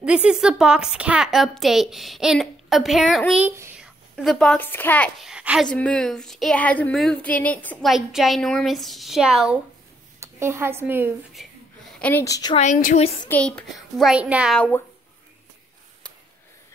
this is the box cat update, and apparently the box cat has moved. It has moved in its like ginormous shell. It has moved. And it's trying to escape right now.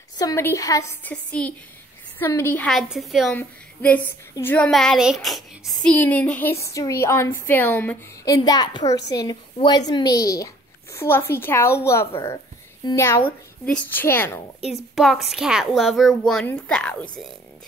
Somebody has to see, somebody had to film this dramatic scene in history on film, and that person was me, Fluffy Cow Lover. Now, this channel is Box Cat Lover 1000.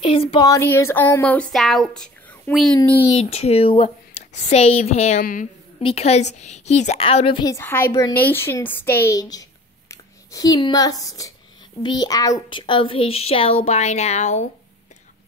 His body is almost out. We need to save him because he's out of his hibernation stage. He must be out of his shell by now.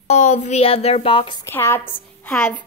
All the other box cats have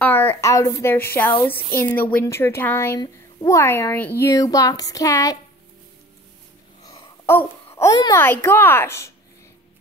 are out of their shells in the winter time. Why aren't you, box cat? Oh, oh my gosh!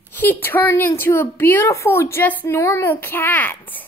He turned into a beautiful, just normal cat.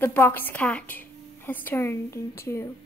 The box cat has turned into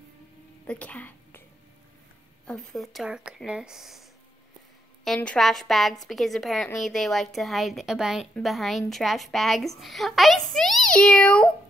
the cat of the darkness. In trash bags because apparently they like to hide behind trash bags. I see you!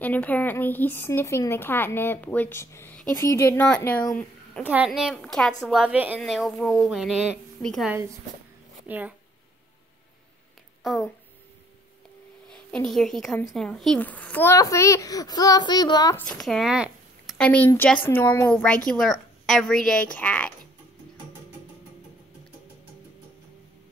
And apparently he's sniffing the catnip, which, if you did not know, catnip, cats love it and they'll roll in it because, yeah. Oh. And here he comes now. He fluffy, fluffy box cat. I mean, just normal, regular, everyday cat.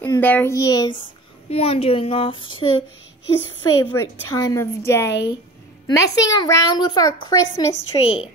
And there he is, wandering off to his favorite time of day, messing around with our Christmas tree.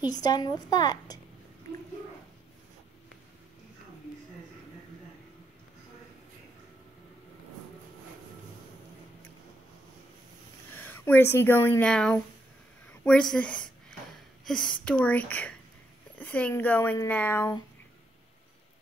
He's done with that. Where's he going now? Where's this historic thing going now.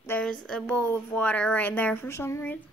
There's a bowl of water right there for some reason.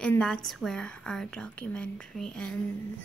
And that's where our documentary ends.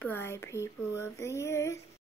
Bye, people of the earth.